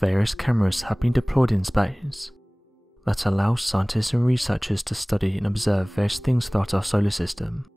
various cameras have been deployed in space that allow scientists and researchers to study and observe various things throughout our solar system,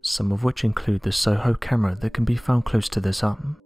some of which include the SOHO camera that can be found close to the Sun,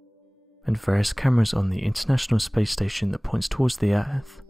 and various cameras on the International Space Station that points towards the Earth.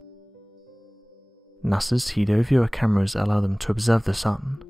NASA's HelioViewer cameras allow them to observe the Sun,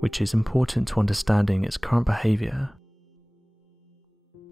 which is important to understanding its current behaviour.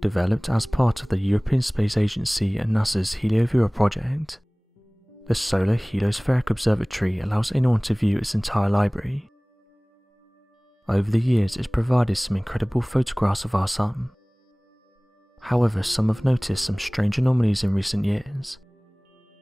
Developed as part of the European Space Agency and NASA's HelioViewer project, the Solar Heliospheric Observatory allows anyone to view its entire library. Over the years, it's provided some incredible photographs of our Sun. However, some have noticed some strange anomalies in recent years,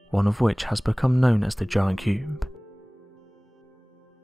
one of which has become known as the Giant Cube.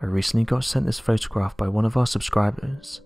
I recently got sent this photograph by one of our subscribers,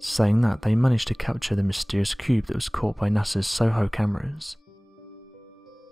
saying that they managed to capture the mysterious cube that was caught by NASA's SOHO cameras.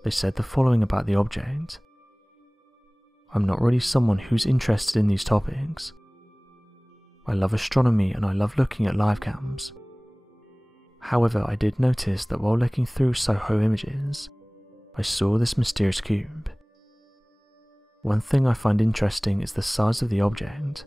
They said the following about the object. I'm not really someone who's interested in these topics. I love astronomy and I love looking at live cams. However, I did notice that while looking through SOHO images, I saw this mysterious cube. One thing I find interesting is the size of the object.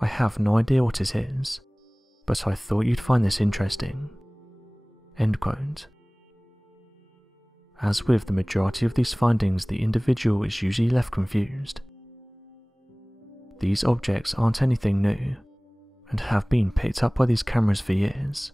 I have no idea what it is, but I thought you'd find this interesting. End quote. As with the majority of these findings, the individual is usually left confused. These objects aren't anything new, and have been picked up by these cameras for years.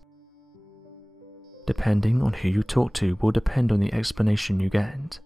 Depending on who you talk to will depend on the explanation you get.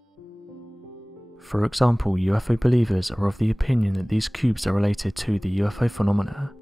For example, UFO believers are of the opinion that these cubes are related to the UFO phenomena,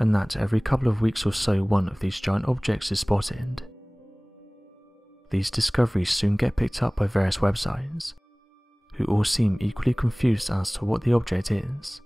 and that every couple of weeks or so one of these giant objects is spotted. These discoveries soon get picked up by various websites, who all seem equally confused as to what the object is.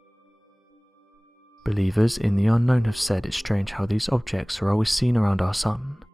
Believers in the unknown have said it's strange how these objects are always seen around our sun,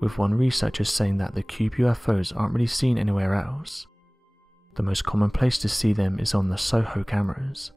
with one researcher saying that the cube UFOs aren't really seen anywhere else, the most common place to see them is on the SOHO cameras.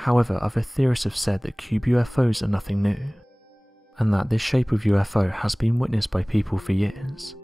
However, other theorists have said that cube UFOs are nothing new, and that this shape of UFO has been witnessed by people for years.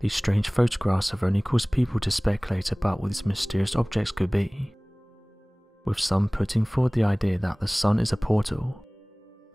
These strange photographs have only caused people to speculate about what these mysterious objects could be, with some putting forward the idea that the sun is a portal,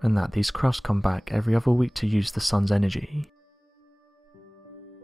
and that these crafts come back every other week to use the sun's energy.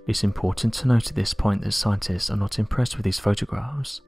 It's important to note at this point that scientists are not impressed with these photographs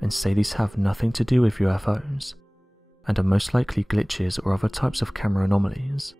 and say these have nothing to do with UFOs and are most likely glitches or other types of camera anomalies.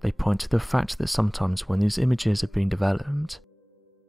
They point to the fact that sometimes when these images are being developed,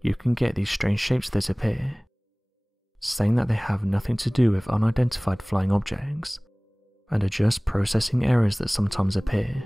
you can get these strange shapes that appear, saying that they have nothing to do with unidentified flying objects and are just processing errors that sometimes appear.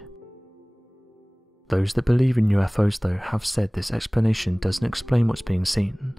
Those that believe in UFOs, though, have said this explanation doesn't explain what's being seen,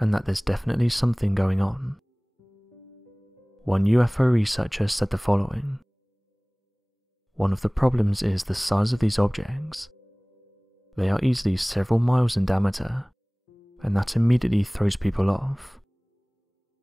and that there's definitely something going on. One UFO researcher said the following One of the problems is the size of these objects. They are easily several miles in diameter, and that immediately throws people off.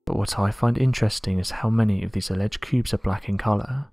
But what I find interesting is how many of these alleged cubes are black in colour,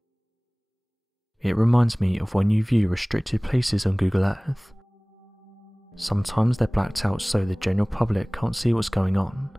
it reminds me of when you view restricted places on Google Earth. Sometimes they're blacked out so the general public can't see what's going on.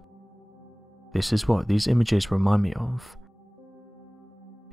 This is what these images remind me of.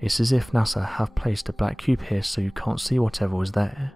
It's as if NASA have placed a black cube here so you can't see whatever was there.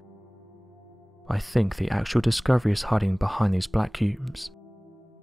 I think the actual discovery is hiding behind these black cubes,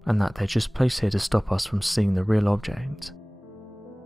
and that they're just placed here to stop us from seeing the real object.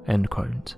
End quote.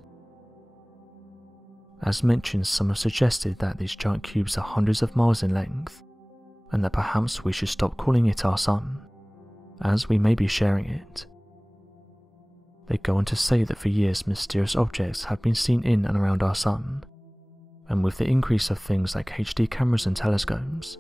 As mentioned, some have suggested that these giant cubes are hundreds of miles in length, and that perhaps we should stop calling it our sun, as we may be sharing it. They go on to say that for years mysterious objects have been seen in and around our sun, and with the increase of things like HD cameras and telescopes,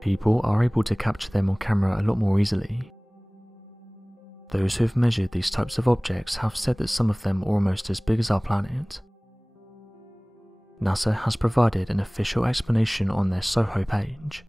people are able to capture them on camera a lot more easily. Those who have measured these types of objects have said that some of them are almost as big as our planet, NASA has provided an official explanation on their Soho page.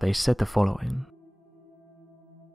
They said the following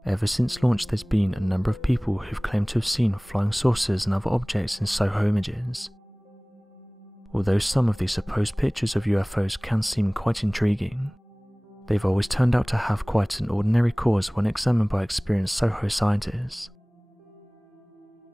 Ever since launch, there's been a number of people who've claimed to have seen flying saucers and other objects in Soho images. Although some of these supposed pictures of UFOs can seem quite intriguing, They've always turned out to have quite an ordinary cause when examined by experienced SOHO scientists.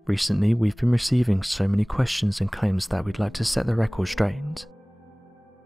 Recently, we've been receiving so many questions and claims that we'd like to set the record straight.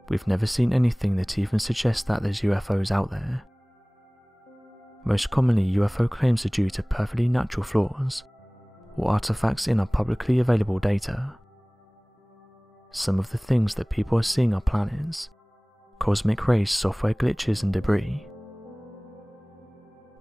We've never seen anything that even suggests that there's UFOs out there. Most commonly, UFO claims are due to perfectly natural flaws or artifacts in our publicly available data. Some of the things that people are seeing are planets, cosmic rays, software glitches, and debris.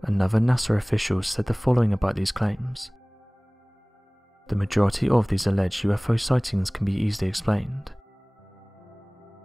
Another NASA official said the following about these claims. The majority of these alleged UFO sightings can be easily explained.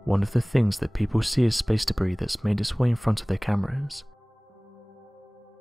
One of the things that people see is space debris that's made its way in front of their cameras.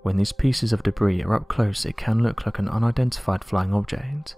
When these pieces of debris are up close, it can look like an unidentified flying object.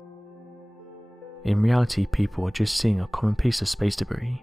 In reality, people are just seeing a common piece of space debris.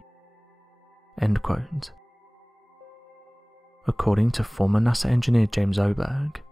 End quote. According to former NASA engineer James Oberg,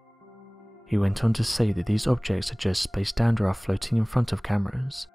he went on to say that these objects are just space dandruff floating in front of cameras.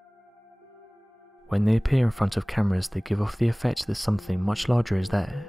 When they appear in front of cameras, they give off the effect that something much larger is there,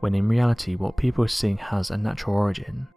when in reality, what people are seeing has a natural origin.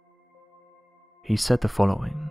He said the following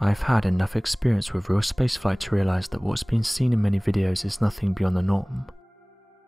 I've had enough experience with real spaceflight to realize that what's been seen in many videos is nothing beyond the norm,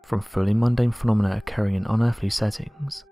from fully mundane phenomena occurring in unearthly settings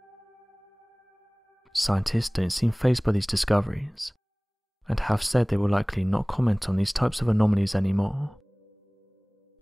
Scientists don't seem fazed by these discoveries, and have said they will likely not comment on these types of anomalies anymore.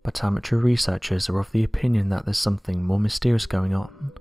But amateur researchers are of the opinion that there's something more mysterious going on.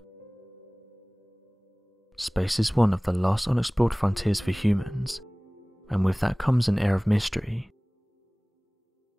Space is one of the last unexplored frontiers for humans, and with that comes an air of mystery.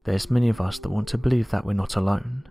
There's many of us that want to believe that we're not alone,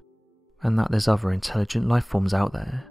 and that there's other intelligent life forms out there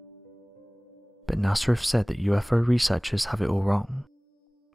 but NASA have said that UFO researchers have it all wrong,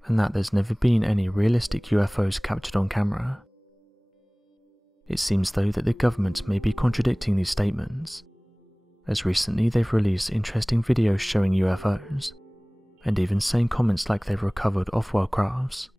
and that there's never been any realistic UFOs captured on camera. It seems though that the government may be contradicting these statements, as recently they've released interesting videos showing UFOs, and even saying comments like they've recovered off-world crafts.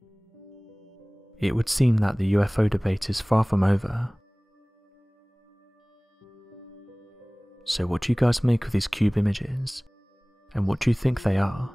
It would seem that the UFO debate is far from over. So what do you guys make of these cube images? and what do you think they are?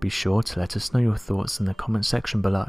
Be sure to let us know your thoughts in the comment section below,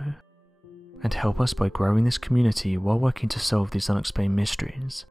and help us by growing this community while working to solve these unexplained mysteries.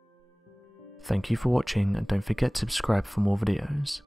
Thank you for watching and don't forget to subscribe for more videos.